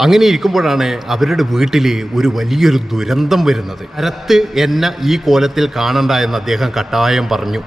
അങ്ങനെ ഇരിക്കുമ്പോഴാണ് അവരുടെ വീട്ടിൽ ഒരു വലിയൊരു ദുരന്തം വരുന്നത്. അരത്ത് എന്നെ ഈ കോലത്തിൽ കാണണ്ട എന്ന് അദ്ദേഹം കട്ടായം പറഞ്ഞു.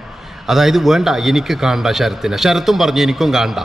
അതായത് വേണ്ട എനിക്ക് കാണണ്ട ശരത്തിനെ. ശരത്തും പറഞ്ഞു എനിക്കും കാണണ്ട.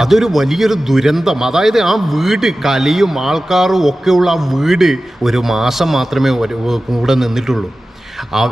അതൊരു വലിയൊരു ദുരന്തം. അതായത് ആ വീട് കലയും ആൾക്കാരും ഒക്കെയുള്ള ആ വീട് ഒരു മാസം മാത്രമേ കൂടെ നിന്നിട്ടുള്ളൂ.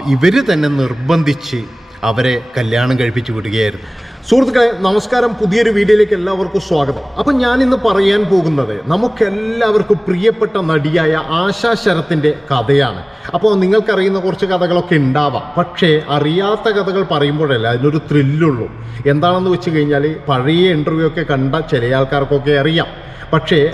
ഇവർ തന്നെ നിർബന്ധിച്ച് അവരെ കല്യാണം കഴിപ്പിച്ച് വിടുകയായിരുന്നു. സുഹൃത്തുക്കളെ നമസ്കാരം. പുതിയൊരു വീഡിയോയിലേക്ക് എല്ലാവർക്കും സ്വാഗതം. അപ്പം ഞാൻ ഇന്ന് പറയാൻ പോകുന്നത് നമുക്കെല്ലാവർക്കും പ്രിയപ്പെട്ട നടിയായ ആശാ ശരത്തിന്റെ കഥയാണ്. അപ്പോൾ നിങ്ങൾക്കറിയുന്ന കുറച്ച് കഥകളൊക്കെ ഉണ്ടാവാം. പക്ഷേ അറിയാത്ത കഥകൾ പറയുമ്പോഴല്ല അതിനൊരു ത്രില്ലുള്ളൂ എന്താണെന്ന് വെച്ച് കഴിഞ്ഞാൽ പഴയ ഇന്റർവ്യൂ ഒക്കെ കണ്ട ചില ആൾക്കാർക്കൊക്കെ അറിയാം. പക്ഷേ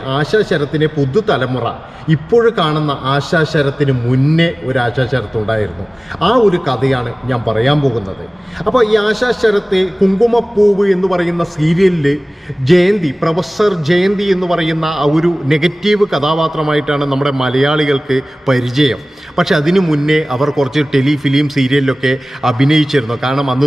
ആശാശരത്തിന്റെ പുതുതലമുറ ഇപ്പോഴും കാണുന്ന ആശാശരത്തിന് മുന്നേ ഒരു ആശാശരത്ത് ഉണ്ടായിരുന്നു. ആ ഒരു കഥയാണ് ഞാൻ പറയാൻ പോകുന്നത്. അപ്പോൾ ഈ ആശാശരത്ത് കുങ്കുമപ്പൂവ് എന്ന് പറയുന്ന സീരിയലിൽ ജയന്തി പ്രൊഫസർ ജയന്തി എന്ന് പറയുന്ന ആ ഒരു നെഗറ്റീവ് കഥാപാത്രമായിട്ടാണ് നമ്മുടെ മലയാളികൾക്ക് പരിചയം. പക്ഷെ അതിനു മുന്നേ അവർ കുറച്ച് ടെലിഫിലിം സീരിയലിലൊക്കെ അഭിനയിച്ചിരുന്നു. കാരണം അന്ന്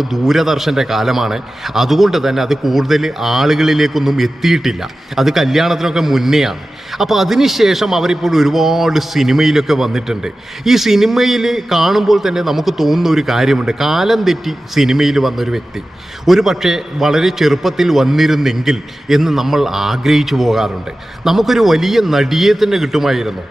ദൂരദർശന്റെ കാലമാണ്. അതുകൊണ്ട് തന്നെ അത് കൂടുതൽ ആളുകളിലേക്കൊന്നും എത്തിയിട്ടില്ല. അത് കല്യാണത്തിനൊക്കെ മുന്നെയാണ്. അപ്പോൾ അതിനുശേഷം അവരിപ്പോൾ ഒരുപാട് സിനിമയിലൊക്കെ വന്നിട്ടുണ്ട്. ഈ സിനിമയിൽ കാണുമ്പോൾ തന്നെ നമുക്ക് തോന്നുന്ന ഒരു കാര്യമുണ്ട്. കാലം തെറ്റി സിനിമയിൽ വന്നൊരു വ്യക്തി. ഒരു പക്ഷേ വളരെ ചെറുപ്പത്തിൽ വന്നിരുന്നെങ്കിൽ എന്ന് നമ്മൾ ആഗ്രഹിച്ചു പോകാറുണ്ട്. നമുക്കൊരു വലിയ നടിയെ തന്നെ കിട്ടുമായിരുന്നു.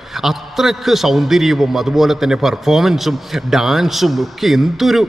അത്രയ്ക്ക് സൗന്ദര്യവും അതുപോലെ തന്നെ പെർഫോമൻസും ഡാൻസും ഒക്കെ എന്തൊരു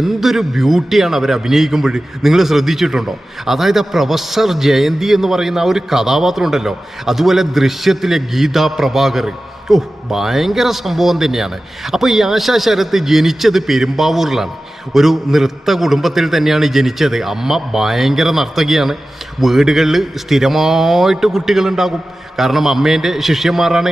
എന്തൊരു ബ്യൂട്ടിയാണ് അവർ അഭിനയിക്കുമ്പോൾ നിങ്ങൾ ശ്രദ്ധിച്ചിട്ടുണ്ടോ? അതായത് ആ പ്രൊഫസർ ജയന്തി എന്ന് പറയുന്ന ആ ഒരു കഥാപാത്രം ഉണ്ടല്ലോ. അതുപോലെ ദൃശ്യത്തിലെ ഗീതാ പ്രഭാകർ. ഓ ഭയങ്കര സംഭവം തന്നെയാണ്. അപ്പോൾ ഈ ആശാ ശരത്ത് ജനിച്ചത് പെരുമ്പാവൂരിലാണ്. ഒരു നൃത്ത കുടുംബത്തിൽ തന്നെയാണ് ജനിച്ചത്. അമ്മ ഭയങ്കര നർത്തകിയാണ്. വീടുകളിൽ സ്ഥിരമായിട്ട് കുട്ടികളുണ്ടാകും. കാരണം അമ്മേന്റെ ശിഷ്യന്മാരാണ്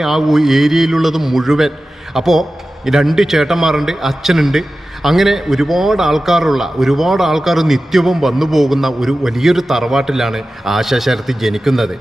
ആ ഏരിയയിലുള്ളത് മുഴുവൻ. അപ്പോൾ രണ്ട് ചേട്ടന്മാരുണ്ട് അച്ഛനുണ്ട്. അങ്ങനെ ഒരുപാട് ആൾക്കാരുള്ള ഒരുപാട് ആൾക്കാർ നിത്യവും വന്നു പോകുന്ന ഒരു വലിയൊരു തറവാട്ടിലാണ് ആശാ ശരത്ത് ജനിക്കുന്നത്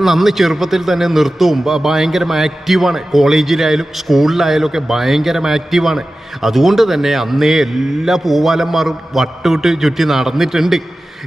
നന്ന് ചെറുപ്പത്തിൽ തന്നെ നൃത്തവും ഭയങ്കര ആക്റ്റീവാണ്. കോളേജിലായാലും സ്കൂളിലായാലും ഒക്കെ ഭയങ്കര ആക്റ്റീവാണ്. അതുകൊണ്ട് തന്നെ അന്നേ എല്ലാ പൂവാലന്മാരും വട്ടുവിട്ട് ചുറ്റി നടന്നിട്ടുണ്ട്.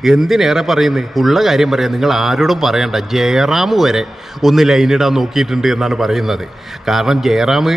എന്തിനേറെ പറയുന്നത് ഉള്ള കാര്യം പറയാം. നിങ്ങൾ ആരോടും പറയണ്ട. ജയറാം വരെ ഒന്ന് ലൈനിടാൻ നോക്കിയിട്ടുണ്ട് എന്നാണ് പറയുന്നത്. കാരണം ജയറാം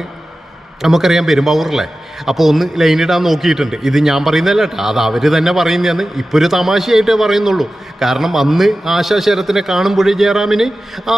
നമുക്കറിയാം പെരുമ്പാവൂറല്ലേ അപ്പോൾ ഒന്ന് ലൈനിടാൻ നോക്കിയിട്ടുണ്ട്. ഇത് ഞാൻ പറയുന്നതല്ല കേട്ടോ. അത് അവർ തന്നെ പറയുന്നതാണ്. ഇപ്പോൾ ഒരു തമാശയായിട്ടേ പറയുന്നുള്ളൂ. കാരണം അന്ന് ആശാ ശരത്തിനെ കാണുമ്പോഴേ ജയറാമിന് ആ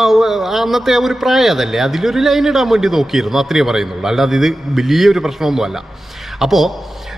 അന്നത്തെ ഒരു പ്രായം അതല്ലേ? അതിലൊരു ലൈനിടാൻ വേണ്ടി നോക്കിയിരുന്നു. അത്രയേ പറയുന്നുള്ളൂ. അല്ലാതെ ഇത് വലിയൊരു പ്രശ്നമൊന്നുമല്ല. അപ്പോൾ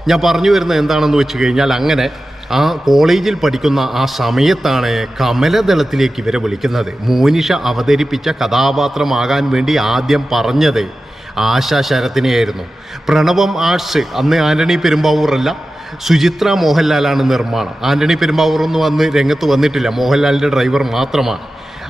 ഞാൻ പറഞ്ഞു വരുന്നത് എന്താണെന്ന് വെച്ച് കഴിഞ്ഞാൽ അങ്ങനെ ആ കോളേജിൽ പഠിക്കുന്ന ആ സമയത്താണ് കമലദളത്തിലേക്ക് ഇവരെ വിളിക്കുന്നത്. മോനിഷ അവതരിപ്പിച്ച കഥാപാത്രമാകാൻ വേണ്ടി ആദ്യം പറഞ്ഞത് ആശാ ശരത്തിനെയായിരുന്നു പ്രണവം ആർട്സ് അന്ന് ആന്റണി പെരുമ്പാവൂറല്ല സുചിത്ര മോഹൻലാലാണ് നിർമ്മാണം. ആന്റണി പെരുമ്പാവൂറൊന്നും അന്ന് രംഗത്ത് വന്നിട്ടില്ല മോഹൻലാലിന്റെ ഡ്രൈവർ മാത്രമാണ്.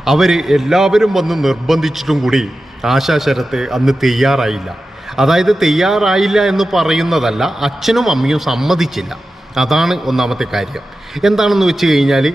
അവർ എല്ലാവരും വന്ന് നിർബന്ധിച്ചിട്ടും കൂടി ആശാ ശരത്ത് അന്ന് തയ്യാറായില്ല. അതായത് തയ്യാറായില്ല എന്ന് പറയുന്നതല്ല അച്ഛനും അമ്മയും സമ്മതിച്ചില്ല. അതാണ് ഒന്നാമത്തെ കാര്യം. എന്താണെന്ന് വെച്ച് കഴിഞ്ഞാൽ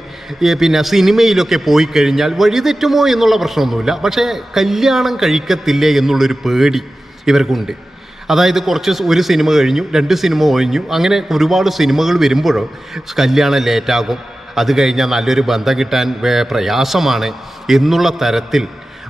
പിന്നെ സിനിമയിലൊക്കെ പോയി കഴിഞ്ഞാൽ വഴിതെറ്റുമോ എന്നുള്ള പ്രശ്നമൊന്നുമില്ല. പക്ഷേ കല്യാണം കഴിക്കത്തില്ലേ എന്നുള്ളൊരു പേടി ഇവർക്കുണ്ട്. അതായത് കുറച്ച് ഒരു സിനിമ കഴിഞ്ഞു രണ്ട് സിനിമ കഴിഞ്ഞു അങ്ങനെ ഒരുപാട് സിനിമകൾ വരുമ്പോഴോ കല്യാണം ലേറ്റാകും. അത് കഴിഞ്ഞാൽ നല്ലൊരു ബന്ധം കിട്ടാൻ പ്രയാസമാണ് എന്നുള്ള തരത്തിൽ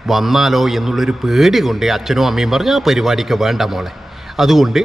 വന്നാലോ എന്നുള്ളൊരു പേടി കൊണ്ട് അച്ഛനും അമ്മയും പറഞ്ഞു ആ പരിപാടിക്ക് വേണ്ട മോളെ. അതുകൊണ്ട്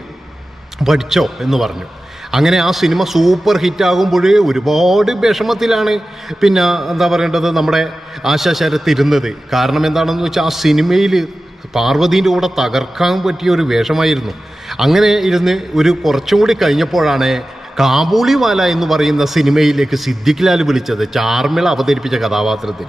പഠിച്ചോ എന്ന് പറഞ്ഞു. അങ്ങനെ ആ സിനിമ സൂപ്പർ ഹിറ്റാകുമ്പോഴേ ഒരുപാട് വിഷമത്തിലാണ്. പിന്നെ എന്താ പറയേണ്ടത് നമ്മുടെ ആശാ ഇരുന്നത് കാരണം എന്താണെന്ന് വെച്ചാൽ ആ സിനിമയിൽ പാർവതീന്റെ കൂടെ തകർക്കാൻ പറ്റിയ ഒരു വേഷമായിരുന്നു. അങ്ങനെ ഇരുന്ന് ഒരു കുറച്ചും കൂടി കഴിഞ്ഞപ്പോഴാണ് കാബൂളിവാല എന്ന് പറയുന്ന സിനിമയിലേക്ക് സിദ്ദിഖ് ലാൽ വിളിച്ചത് ചാർമിള അവതരിപ്പിച്ച കഥാപാത്രത്തിൽ.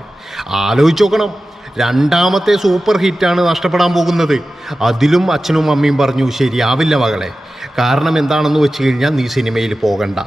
ആലോചിച്ച് നോക്കണം. രണ്ടാമത്തെ സൂപ്പർ ഹിറ്റാണ് നഷ്ടപ്പെടാൻ പോകുന്നത്. അതിലും അച്ഛനും അമ്മയും പറഞ്ഞു ശരിയാവില്ല മകളെ. കാരണം എന്താണെന്ന് വെച്ച് കഴിഞ്ഞാൽ നീ സിനിമയിൽ പോകണ്ട.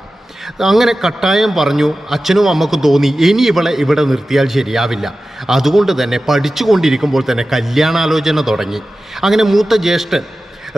അങ്ങനെ കട്ടായം പറഞ്ഞു അച്ഛനും അമ്മക്കും തോന്നി ഇനി ഇവളെ ഇവിടെ നിർത്തിയാൽ ശരിയാവില്ല. അതുകൊണ്ട് തന്നെ പഠിച്ചുകൊണ്ടിരിക്കുമ്പോൾ തന്നെ കല്യാണാലോചന തുടങ്ങി. അങ്ങനെ മൂത്ത ജ്യേഷ്ഠൻ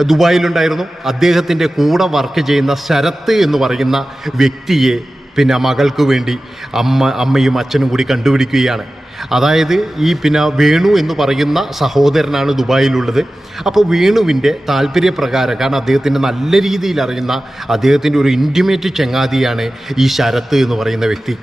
ദുബായിലുണ്ടായിരുന്നു. അദ്ദേഹത്തിന്റെ കൂടെ വർക്ക് ചെയ്യുന്ന ശരത്ത് എന്ന് പറയുന്ന വ്യക്തിയെ പിന്നെ മകൾക്ക് വേണ്ടി അമ്മ അമ്മയും അച്ഛനും കൂടി കണ്ടുപിടിക്കുകയാണ്. അതായത് ഈ പിന്നെ വേണു എന്ന് പറയുന്ന സഹോദരനാണ് ദുബായിലുള്ളത്. അപ്പോൾ വേണുവിന്റെ താല്പര്യപ്രകാരം കാരണം അദ്ദേഹത്തിന്റെ നല്ല രീതിയിൽ അറിയുന്ന അദ്ദേഹത്തിന്റെ ഒരു ഇന്റിമേറ്റ് ചങ്ങാതിയാണ് ഈ ശരത്ത് എന്ന് പറയുന്ന വ്യക്തി.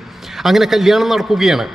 അങ്ങനെ കല്യാണം നടക്കുകയാണ്.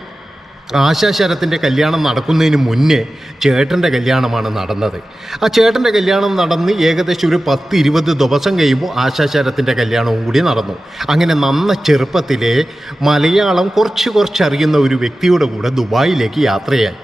ആശാ ശരത്തിന്റെ കല്യാണം നടക്കുന്നതിന് മുന്നേ ചേട്ടന്റെ കല്യാണമാണ് നടന്നത്. ആ ചേട്ടന്റെ കല്യാണം നടന്ന് ഏകദേശം ഒരു പത്ത് ഇരുപത് ദിവസം കഴിയുമ്പോൾ ആശാ ശരത്തിന്റെ കല്യാണവും കൂടി നടന്നു. അങ്ങനെ നന്ന ചെറുപ്പത്തിലെ മലയാളം കുറച്ച് കുറച്ച് അറിയുന്ന ഒരു വ്യക്തിയുടെ കൂടെ ദുബായിലേക്ക് യാത്രയായി.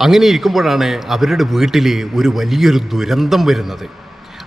അങ്ങനെ ഇരിക്കുമ്പോഴാണ് അവരുടെ വീട്ടിൽ ഒരു വലിയൊരു ദുരന്തം വരുന്നത്.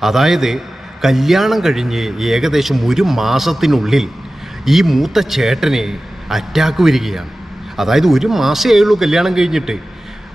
അതായത് കല്യാണം കഴിഞ്ഞ് ഏകദേശം ഒരു മാസത്തിനുള്ളിൽ ഈ മൂത്ത ചേട്ടനെ അറ്റാക്ക് വരികയാണ്. അതായത് ഒരു മാസമേ ആയുള്ളൂ കല്യാണം കഴിഞ്ഞിട്ട്.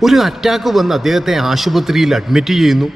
ഒരു അറ്റാക്ക് വന്ന് അദ്ദേഹത്തെ ആശുപത്രിയിൽ അഡ്മിറ്റ് ചെയ്യുന്നു.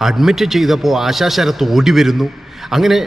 അഡ്മിറ്റ് ചെയ്തപ്പോൾ ആശാ ശരത്ത് ഓടി വരുന്നു. അങ്ങനെ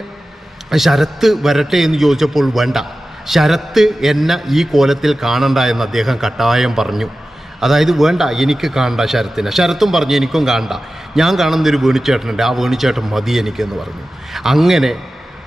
ശരത്ത് വരട്ടെ എന്ന് ചോദിച്ചപ്പോൾ വേണ്ട. ശരത്ത് എന്നെ ഈ കോലത്തിൽ കാണണ്ട എന്ന് അദ്ദേഹം കട്ടായം പറഞ്ഞു. അതായത് വേണ്ട എനിക്ക് കാണണ്ട ശരത്തിനെ. ശരത്തും പറഞ്ഞു എനിക്കും കാണണ്ട. ഞാൻ കാണുന്നൊരു വേണിച്ചേട്ടനുണ്ട് ആ വേണിച്ചേട്ടൻ മതി എനിക്കെന്ന് പറഞ്ഞു. അങ്ങനെ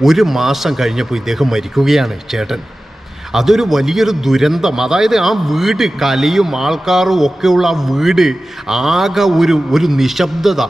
ഒരു മാസം കഴിഞ്ഞപ്പോൾ ഇദ്ദേഹം മരിക്കുകയാണ് ചേട്ടൻ. അതൊരു വലിയൊരു ദുരന്തം. അതായത് ആ വീട് കലയും ആൾക്കാരും ഒക്കെയുള്ള ആ വീട് ആകെ ഒരു ഒരു നിശബ്ദത.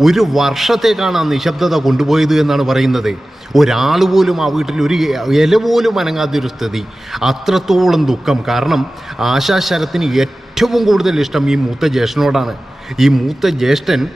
ഒരു വർഷത്തേക്കാണ് ആ നിശബ്ദത കൊണ്ടുപോയത് എന്നാണ് പറയുന്നത്. ഒരാൾ പോലും ആ വീട്ടിൽ ഒരു ഇല പോലും അനങ്ങാത്തൊരു സ്ഥിതി. അത്രത്തോളം ദുഃഖം. കാരണം ആശാശരത്തിന് ഏറ്റവും കൂടുതൽ ഇഷ്ടം ഈ മൂത്ത ജ്യേഷ്ഠനോടാണ്. ഈ മൂത്ത ജ്യേഷ്ഠൻ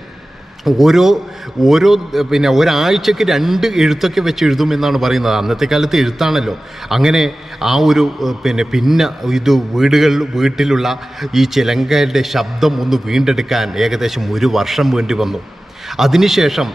ഓരോ ഓരോ പിന്നെ ഒരാഴ്ചക്ക് രണ്ട് എഴുത്തൊക്കെ വെച്ച് എഴുതുമെന്നാണ് പറയുന്നത്. അന്നത്തെ കാലത്ത് എഴുത്താണല്ലോ. അങ്ങനെ ആ ഒരു പിന്നെ പിന്നെ ഇത് വീടുകളിൽ വീട്ടിലുള്ള ഈ ചിലങ്കയുടെ ശബ്ദം ഒന്ന് വീണ്ടെടുക്കാൻ ഏകദേശം ഒരു വർഷം വേണ്ടി വന്നു. അതിനുശേഷം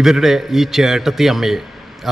ഇവരുടെ ഈ ചേട്ടത്തി അമ്മയെ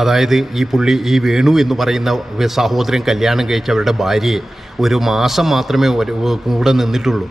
അതായത് ഈ പുള്ളി ഈ വേണു എന്ന് പറയുന്ന സഹോദരൻ കല്യാണം കഴിച്ച അവരുടെ ഭാര്യയെ ഒരു മാസം മാത്രമേ കൂടെ നിന്നിട്ടുള്ളൂ.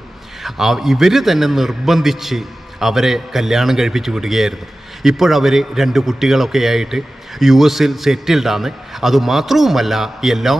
ഇവർ തന്നെ നിർബന്ധിച്ച് അവരെ കല്യാണം കഴിപ്പിച്ച് വിടുകയായിരുന്നു. ഇപ്പോഴവർ രണ്ട് കുട്ടികളൊക്കെ ആയിട്ട് യു എസിൽ സെറ്റിൽഡാണ് അതുമാത്രവുമല്ല എല്ലാ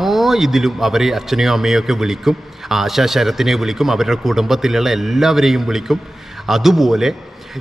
ഇതിലും അവരെ അച്ഛനെയും അമ്മയൊക്കെ വിളിക്കും ആശാ ശരത്തിനെ വിളിക്കും അവരുടെ കുടുംബത്തിലുള്ള എല്ലാവരെയും വിളിക്കും. അതുപോലെ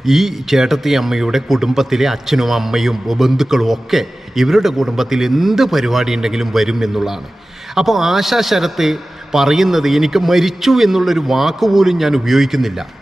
ഈ ചേട്ടത്തി അമ്മയുടെ കുടുംബത്തിലെ അച്ഛനും അമ്മയും ബന്ധുക്കളും ഒക്കെ ഇവരുടെ കുടുംബത്തിൽ എന്ത് പരിപാടി ഉണ്ടെങ്കിലും വരും എന്നുള്ളതാണ്. അപ്പോൾ ആശാ ശരത്ത് പറയുന്നത് എനിക്ക് മരിച്ചു എന്നുള്ളൊരു വാക്ക് പോലും ഞാൻ ഉപയോഗിക്കുന്നില്ല.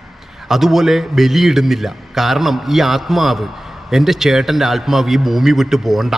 അതുപോലെ ബലിയിടുന്നില്ല. കാരണം ഈ ആത്മാവ് എന്റെ ചേട്ടന്റെ ആത്മാവ് ഈ ഭൂമി വിട്ട് പോകണ്ട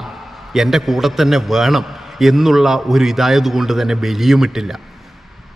എന്റെ കൂടെ തന്നെ വേണം എന്നുള്ള ഒരു ഇതായതുകൊണ്ട് തന്നെ ബലിയും ഇട്ടില്ല.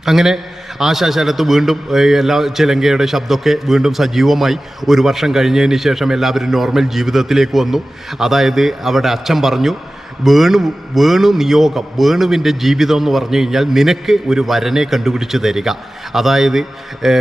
അങ്ങനെ ആശാശാലത്ത് വീണ്ടും എല്ലാ ചിലങ്കയുടെ ശബ്ദമൊക്കെ വീണ്ടും സജീവമായി ഒരു വർഷം കഴിഞ്ഞതിന് ശേഷം എല്ലാവരും നോർമൽ ജീവിതത്തിലേക്ക് വന്നു. അതായത് അവിടെ അച്ഛൻ പറഞ്ഞു വേണു വേണു നിയോഗം വേണുവിന്റെ ജീവിതം എന്ന് പറഞ്ഞു കഴിഞ്ഞാൽ നിനക്ക് ഒരു വരനെ കണ്ടുപിടിച്ച് തരിക. അതായത്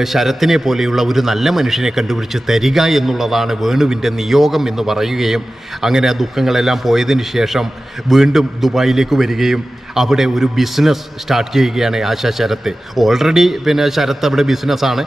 ശരത്തിനെ പോലെയുള്ള ഒരു നല്ല മനുഷ്യനെ കണ്ടുപിടിച്ച് തരിക എന്നുള്ളതാണ് വേണുവിന്റെ നിയോഗം എന്ന് പറയുകയും അങ്ങനെ ആ ദുഃഖങ്ങളെല്ലാം പോയതിന് ശേഷം വീണ്ടും ദുബായിലേക്ക് വരികയും അവിടെ ഒരു ബിസിനസ് സ്റ്റാർട്ട് ചെയ്യുകയാണ് ആശാ ശരത്ത്. ഓൾറെഡി പിന്നെ ശരത്ത് അവിടെ ബിസിനസ്സാണ്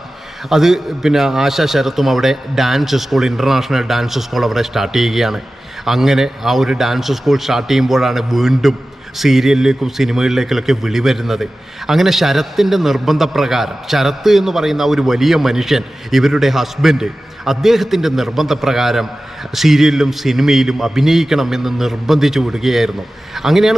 അത് പിന്നെ ആശാ ശരത്തും അവിടെ dance school international dance school അവിടെ സ്റ്റാർട്ട് ചെയ്യുകയാണ്. അങ്ങനെ ആ ഒരു ഡാൻസ് സ്കൂൾ സ്റ്റാർട്ട് ചെയ്യുമ്പോഴാണ് വീണ്ടും സീരിയലിലേക്കും സിനിമകളിലേക്കൊക്കെ വിളി വരുന്നത്. അങ്ങനെ ശരത്തിന്റെ നിർബന്ധപ്രകാരം ശരത്ത് എന്ന് പറയുന്ന ഒരു വലിയ മനുഷ്യൻ ഇവരുടെ ഹസ്ബൻഡ് അദ്ദേഹത്തിന്റെ നിർബന്ധപ്രകാരം സീരിയലിലും സിനിമയിലും അഭിനയിക്കണം എന്ന് നിർബന്ധിച്ചു വിടുകയായിരുന്നു. അങ്ങനെയാണ്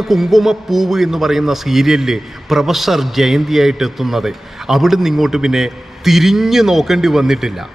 കുങ്കുമപ്പൂവ് എന്ന് പറയുന്ന സീരിയലിൽ പ്രൊഫസർ ജയന്തിയായിട്ട് എത്തുന്നത്. അവിടുന്ന് ഇങ്ങോട്ട് പിന്നെ തിരിഞ്ഞു നോക്കേണ്ടി വന്നിട്ടില്ല.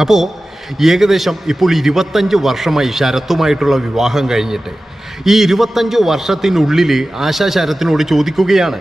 അപ്പോൾ ഏകദേശം ഇപ്പോൾ ഇരുപത്തഞ്ച് വർഷമായി ശരത്തുമായിട്ടുള്ള വിവാഹം കഴിഞ്ഞിട്ട്. ഈ ഇരുപത്തഞ്ച് വർഷത്തിനുള്ളിൽ ആശാ ശരത്തിനോട് ചോദിക്കുകയാണ്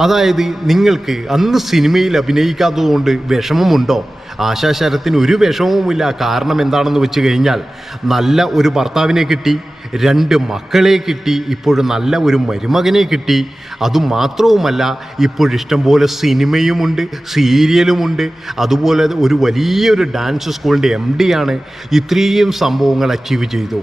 അതായത് നിങ്ങൾക്ക് അന്ന് സിനിമയിൽ അഭിനയിക്കാത്തതുകൊണ്ട് വിഷമമുണ്ടോ? ആശാ ശരത്തിന് ഒരു വിഷമവുമില്ല. കാരണം എന്താണെന്ന് വെച്ച് കഴിഞ്ഞാൽ നല്ല ഒരു ഭർത്താവിനെ കിട്ടി രണ്ട് മക്കളെ കിട്ടി ഇപ്പോഴും നല്ല ഒരു മരുമകനെ കിട്ടി. അതുമാത്രവുമല്ല ഇപ്പോഴിഷ്ടം പോലെ സിനിമയുമുണ്ട് സീരിയലുമുണ്ട്. അതുപോലെ ഒരു വലിയൊരു ഡാൻസ് സ്കൂളിന്റെ എം ആണ്. ഇത്രയും സംഭവങ്ങൾ അച്ചീവ് ചെയ്തു.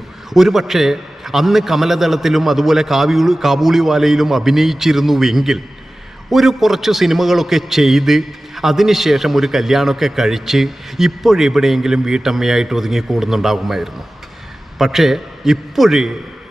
ഒരു പക്ഷേ അന്ന് കമലദളത്തിലും അതുപോലെ കാവ്യൂളി കാബൂളിവാലയിലും അഭിനയിച്ചിരുന്നുവെങ്കിൽ ഒരു കുറച്ച് സിനിമകളൊക്കെ ചെയ്ത് അതിനുശേഷം ഒരു കല്യാണമൊക്കെ കഴിച്ച് ഇപ്പോഴെവിടെയെങ്കിലും വീട്ടമ്മയായിട്ട് ഒതുങ്ങി കൂടുന്നുണ്ടാകുമായിരുന്നു പക്ഷേ ഇപ്പോഴ്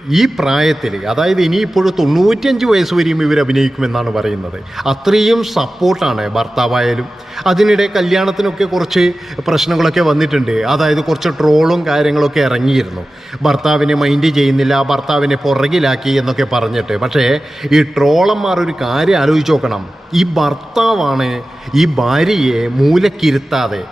ഈ പ്രായത്തിൽ അതായത് ഇനിയിപ്പോഴും തൊണ്ണൂറ്റിയഞ്ച് വയസ്സ് വരെയും ഇവർ അഭിനയിക്കുമെന്നാണ് പറയുന്നത്. അത്രയും സപ്പോർട്ടാണ് ഭർത്താവായാലും അതിനിടെ കല്യാണത്തിനൊക്കെ കുറച്ച് പ്രശ്നങ്ങളൊക്കെ വന്നിട്ടുണ്ട്. അതായത് കുറച്ച് ട്രോളും കാര്യങ്ങളൊക്കെ ഇറങ്ങിയിരുന്നു. ഭർത്താവിനെ മൈൻഡ് ചെയ്യുന്നില്ല ഭർത്താവിനെ പുറകിലാക്കി എന്നൊക്കെ പറഞ്ഞിട്ട്. പക്ഷേ ഈ ട്രോളന്മാർ ഒരു കാര്യം ആലോചിച്ച് നോക്കണം. ഈ ഭർത്താവാണ് ഈ ഭാര്യയെ മൂലക്കിരുത്താതെ.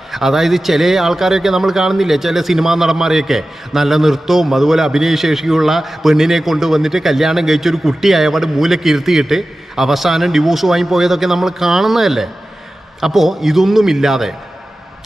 അതായത് ചില ആൾക്കാരെയൊക്കെ നമ്മൾ കാണുന്നില്ലേ ചില സിനിമാ നടന്മാരെയൊക്കെ. നല്ല നൃത്തവും അതുപോലെ അഭിനയശേഷിയുള്ള പെണ്ണിനെ കൊണ്ടുവന്നിട്ട് കല്യാണം കഴിച്ചൊരു കുട്ടിയായ അവിടെ മൂലക്കിരുത്തിയിട്ട് അവസാനം ഡിവോഴ്സ് വാങ്ങിപ്പോയതൊക്കെ നമ്മൾ കാണുന്നതല്ലേ? അപ്പോൾ ഇതൊന്നുമില്ലാതെ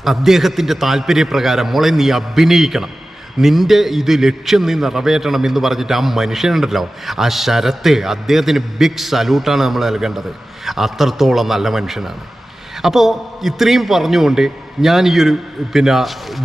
അദ്ദേഹത്തിന്റെ താല്പര്യപ്രകാരം മോളെ നീ അഭിനയിക്കണം. നിന്റെ ഇത് ലക്ഷ്യം നീ നിറവേറ്റണം എന്ന് പറഞ്ഞിട്ട് ആ മനുഷ്യനുണ്ടല്ലോ. ആ ശരത്ത് അദ്ദേഹത്തിന് ബിഗ് സല്യൂട്ടാണ് നമ്മൾ നൽകേണ്ടത്. അത്രത്തോളം നല്ല മനുഷ്യനാണ്. അപ്പോൾ ഇത്രയും പറഞ്ഞുകൊണ്ട് ഞാൻ ഈ ഒരു പിന്നെ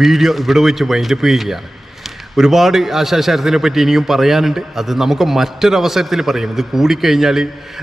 വീഡിയോ ഇവിടെ വെച്ച് വൈൻഡപ്പ് ചെയ്യുകയാണ്. ഒരുപാട് ആശാശാരത്തിനെ പറ്റി ഇനിയും പറയാനുണ്ട്. അത് നമുക്ക് മറ്റൊരവസരത്തിൽ പറയും. ഇത് കൂടിക്കഴിഞ്ഞാൽ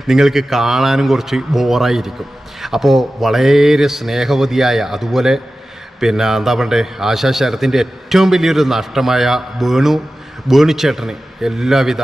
നിങ്ങൾക്ക് കാണാനും കുറച്ച് ബോറായിരിക്കും അപ്പോൾ വളരെ സ്നേഹവതിയായ അതുപോലെ പിന്നെ എന്താ പറയണ്ടേ ആശാശാരത്തിന്റെ ഏറ്റവും വലിയൊരു നഷ്ടമായ വേണു വേണുചേട്ടന് എല്ലാവിധ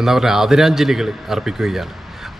എന്താ പറയുക ആദരാഞ്ജലികൾ അർപ്പിക്കുകയാണ്.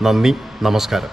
നന്ദി നമസ്കാരം.